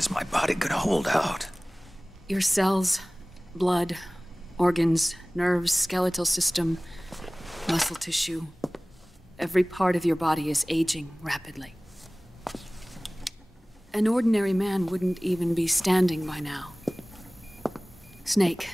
Is my body gonna hold out? Your cells, blood, organs, nerves, skeletal system, muscle tissue. Every part of your body is aging rapidly. An ordinary man wouldn't even be standing by now. Snake,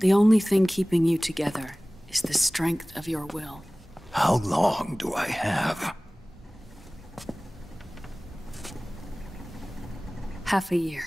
the only thing keeping you together is the strength of your will. How long do I have? Half a year.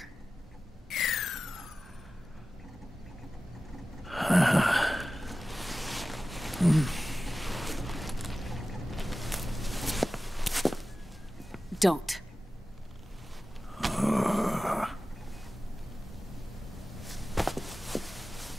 Don't.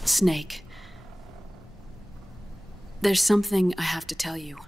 Snake. There's something I have to tell you.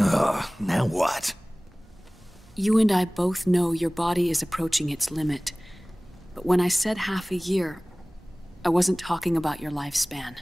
Ugh, now what? You and I both know your body is approaching its limit. But when I said half a year, I wasn't talking about your lifespan.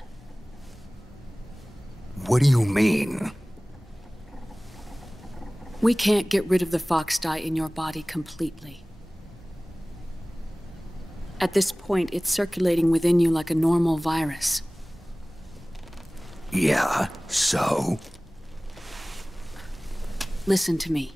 What do you mean? We can't get rid of the FOXDIE in your body completely. At this point, it's circulating within you like a normal virus. Yeah, so? Listen to me.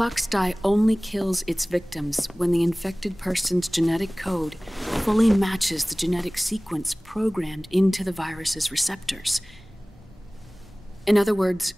FOXDIE only kills its victims when the infected person's genetic code fully matches the genetic sequence programmed into the virus's receptors. In other words,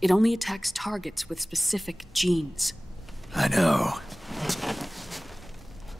it only attacks targets with specific genes. I know.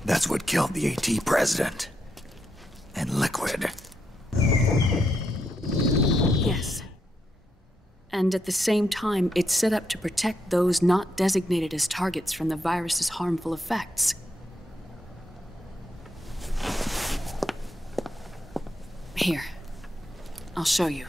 That's what killed the AT president. And Liquid. And at the same time, it's set up to protect those not designated as targets from the virus's harmful effects. Here. I'll show you.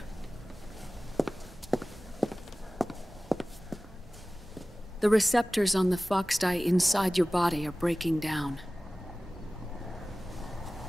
The receptors on the FOXDIE inside your body are breaking down.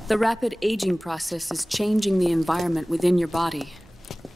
The rapid aging process is changing the environment within your body.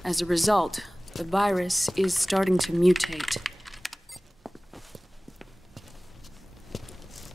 As a result, the virus is starting to mutate.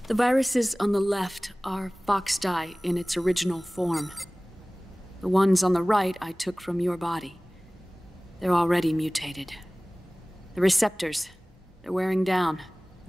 The viruses on the left are FOXDIE in its original form. The ones on the right I took from your body. They're already mutated. The receptors, they're wearing down.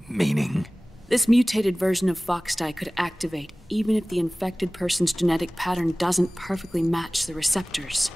Meaning? This mutated version of FOXDIE could activate even if the infected person's genetic pattern doesn't perfectly match the receptors.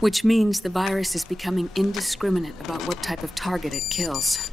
Which means the virus is becoming indiscriminate about what type of target it kills.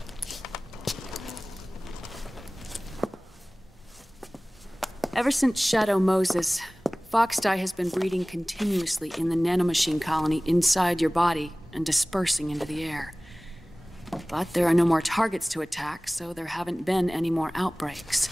Ever since Shadow Moses, FOXDIE has been breeding continuously in the nanomachine colony inside your body and dispersing into the air. But there are no more targets to attack, so there haven't been any more outbreaks.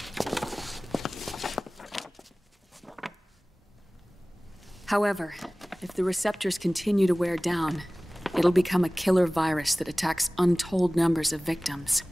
However, if the receptors continue to wear down, it'll become a killer virus that attacks untold numbers of victims.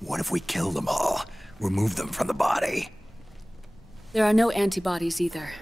What if we kill them all? Remove them from the body? There are no antibodies either.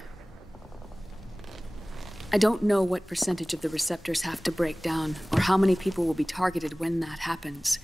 I don't know what percentage of the receptors have to break down, or how many people will be targeted when that happens.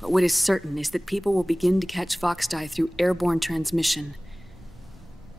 But what is certain is that people will begin to catch FOXDIE through airborne transmission.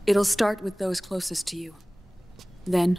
It'll start with those closest to you. Then,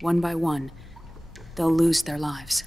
one by one, they'll lose their lives.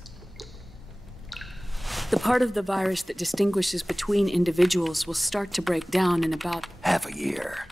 The part of the virus that distinguishes between individuals will start to break down in about... Half a year.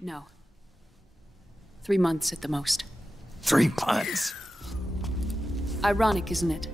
No. Three months at the most. Three months? Ironic, isn't it?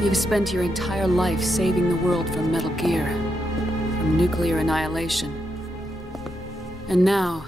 You've spent your entire life saving the world from Metal Gear, from nuclear annihilation. And now,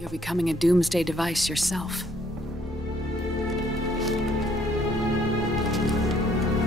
you're becoming a doomsday device yourself.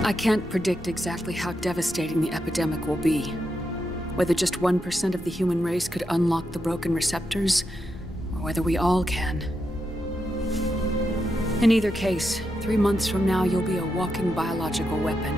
I can't predict exactly how devastating the epidemic will be. Whether just 1% of the human race could unlock the broken receptors, or whether we all can. In either case, three months from now, you'll be a walking biological weapon.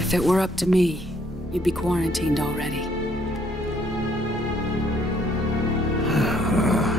If it were up to me, you'd be quarantined already.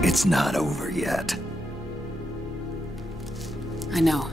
It's not over yet. I know.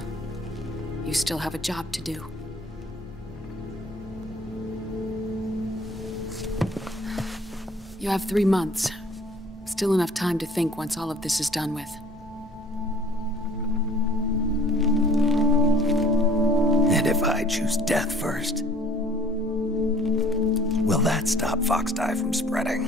You still have a job to do. You have three months. Still enough time to think once all of this is done with. Choose death first, will that stop Foxdie from spreading?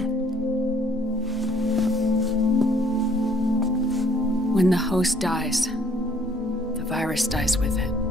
When the host dies, the virus dies with it.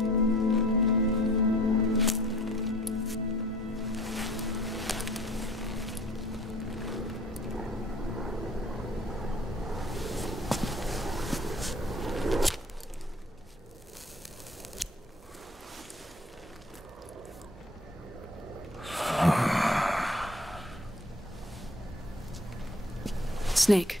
Snake,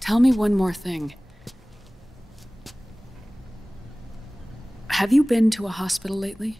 tell me one more thing. Have you been to a hospital lately?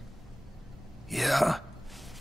Yeah,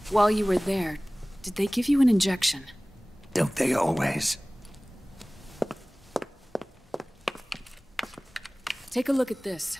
While you were there, did they give you an injection? don't they always? Take a look at this.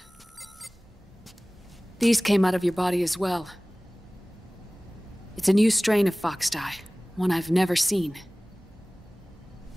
These came out of your body as well. It's a new strain of foxdie, one I've never seen.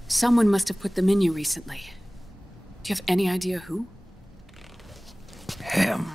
Someone must have put them in you recently. Do you have any idea who? Him.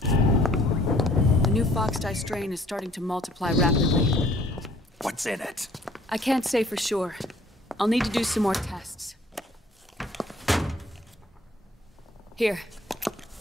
The new foxdie strain is starting to multiply rapidly. What's in it? I can't say for sure. I'll need to do some more tests. Here,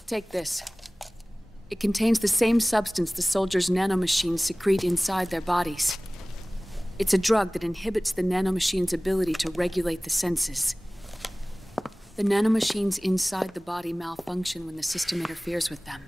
take this. It contains the same substance the soldiers' nanomachines secrete inside their bodies. It's a drug that inhibits the nanomachine's ability to regulate the senses. The nanomachines inside the body malfunction when the system interferes with them.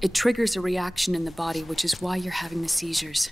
It triggers a reaction in the body, which is why you're having the seizures.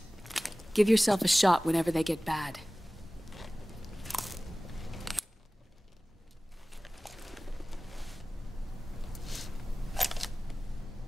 Give yourself a shot whenever they get bad.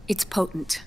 It's potent,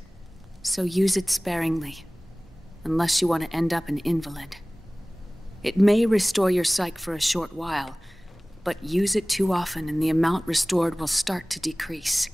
so use it sparingly, unless you want to end up an invalid. It may restore your psyche for a short while, but use it too often and the amount restored will start to decrease.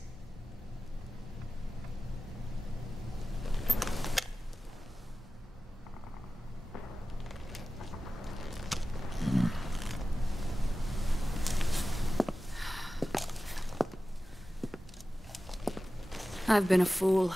I've been a fool.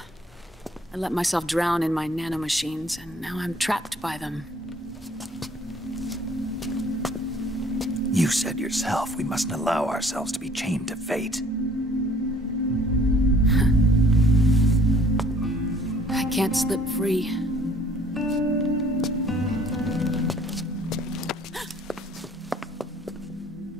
I let myself drown in my nanomachines, and now I'm trapped by them. You said yourself we mustn't allow ourselves to be chained to fate. I can't slip free.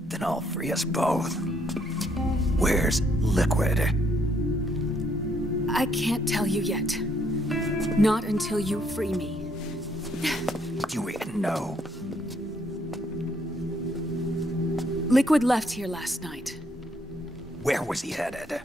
Then I'll free us both. Where's Liquid? I can't tell you yet. Not until you free me. Do you even Liquid left here last night. Where was he headed?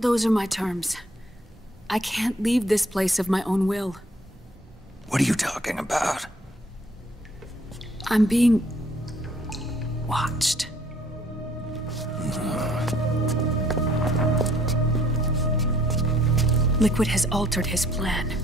Those are my terms. I can't leave this place of my own will. What are you talking about? I'm being... watched. Liquid has altered his plan.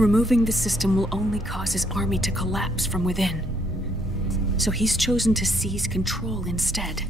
Removing the system will only cause his army to collapse from within. So he's chosen to seize control instead.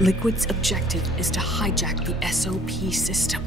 Liquid's objective is to hijack the SOP system.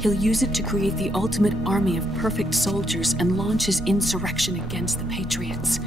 He'll use it to create the ultimate army of perfect soldiers and launch his insurrection against the Patriots.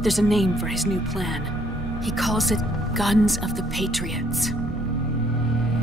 There's a name for his new plan. He calls it Guns of the Patriots.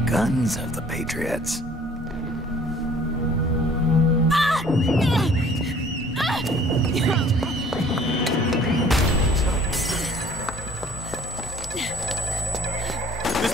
Guns of the Patriots. This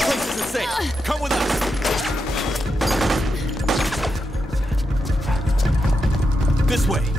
place isn't safe. Come with us. This way.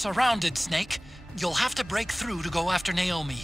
Surrounded, Snake. You'll have to break through to go after Naomi.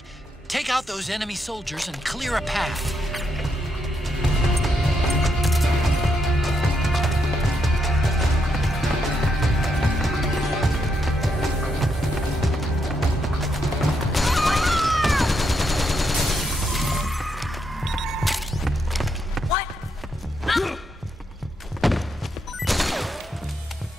Take out those enemy soldiers and clear a path.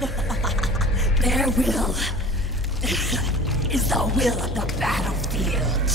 Their will is the will of the battlefield.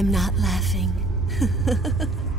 I'm not laughing.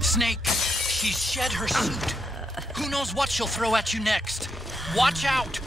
Snake, she's shed her suit. Who knows what she'll throw at you next? Watch out!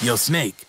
Yo, Snake,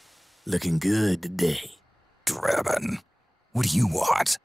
looking good today. Drebin, what do you want?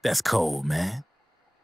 That's cold, man.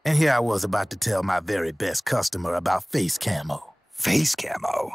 And here I was about to tell my very best customer about face camo. Face camo?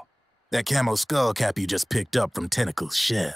That camo skull cap you just picked up from Tentacle's shell.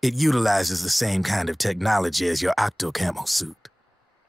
It utilizes the same kind of technology as your Octo camo suit.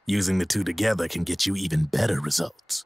Using the two together can get you even better results.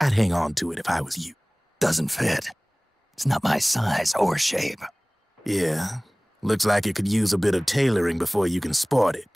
I'd hang on to it if I was you. Doesn't fit. It's not my size or shape. Yeah, looks like it could use a bit of tailoring before you can sport it.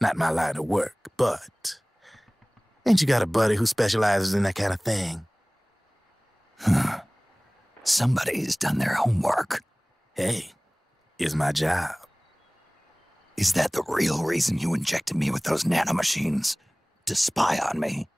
Not my line of work, but... Ain't you got a buddy who specializes in that kind of thing? Huh. Somebody's done their homework. Hey, it's my job. Is that the real reason you injected me with those nanomachines? To spy on me?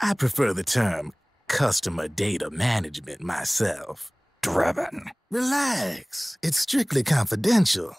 I prefer the term customer data management myself. Drebin. Relax. It's strictly confidential.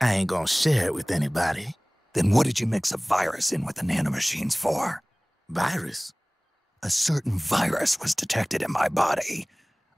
I ain't gonna share it with anybody. Then what did you mix a virus in with the nanomachines for? Virus? A certain virus was detected in my body.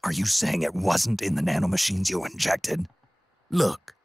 Are you saying it wasn't in the nanomachines you injected? Look,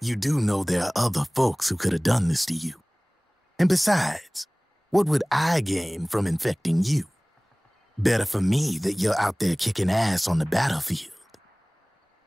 you do know there are other folks who could have done this to you. And besides, what would I gain from infecting you? Better for me that you're out there kicking ass on the battlefield.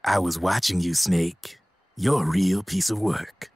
I was watching you, Snake. You're a real piece of work.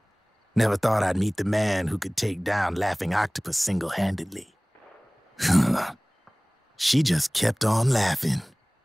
Never thought I'd meet the man who could take down Laughing Octopus single-handedly. she just kept on laughing.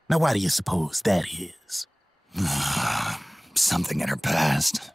Now why do you suppose that is? Something in her past.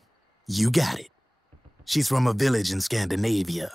You got it. She's from a village in Scandinavia.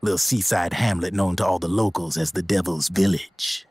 Little seaside hamlet known to all the locals as the Devil's Village.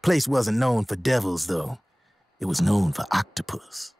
Place wasn't known for devils, though. It was known for octopus.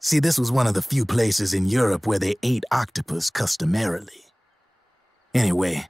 See, this was one of the few places in Europe where they ate octopus customarily. Anyway,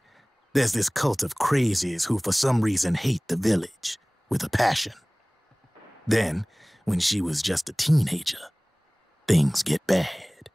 there's this cult of crazies who for some reason hate the village, with a passion. Then, when she was just a teenager, things get bad.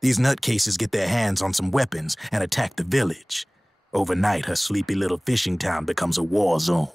These nutcases get their hands on some weapons and attack the village. Overnight, her sleepy little fishing town becomes a war zone.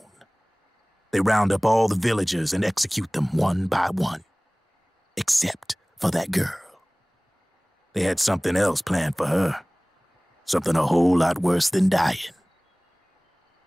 They round up all the villagers and execute them one by one except for that girl. They had something else planned for her. Something a whole lot worse than dying.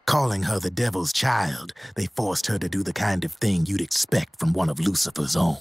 Calling her the devil's child, they forced her to do the kind of thing you'd expect from one of Lucifer's own.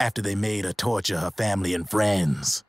After they made her torture her family and friends,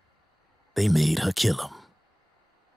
they made her kill them.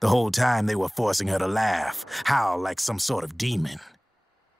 The whole time they were forcing her to laugh, howl like some sort of demon.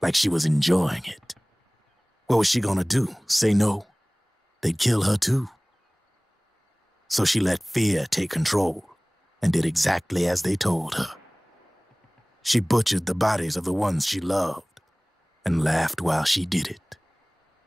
Like she was enjoying it. What was she gonna do? Say no? They'd kill her too. So she let fear take control and did exactly as they told her. She butchered the bodies of the ones she loved and laughed while she did it.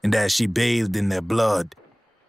And as she bathed in their blood,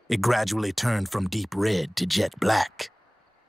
it gradually turned from deep red to jet black.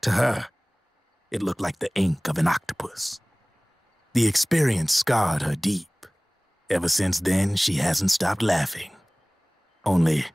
To her, it looked like the ink of an octopus. The experience scarred her deep. Ever since then, she hasn't stopped laughing. Only,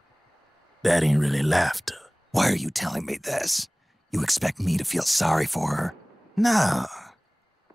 that ain't really laughter. Why are you telling me this? You expect me to feel sorry for her? Nah.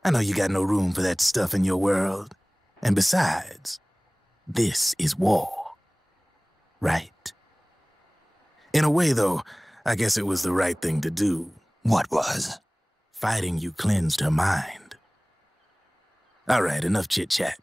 I know you got no room for that stuff in your world. And besides, this is war. Right? In a way, though, I guess it was the right thing to do. What was? Fighting you cleansed her mind. All right, enough chit-chat.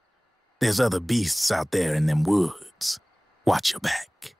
There's other beasts out there in them woods. Watch your back.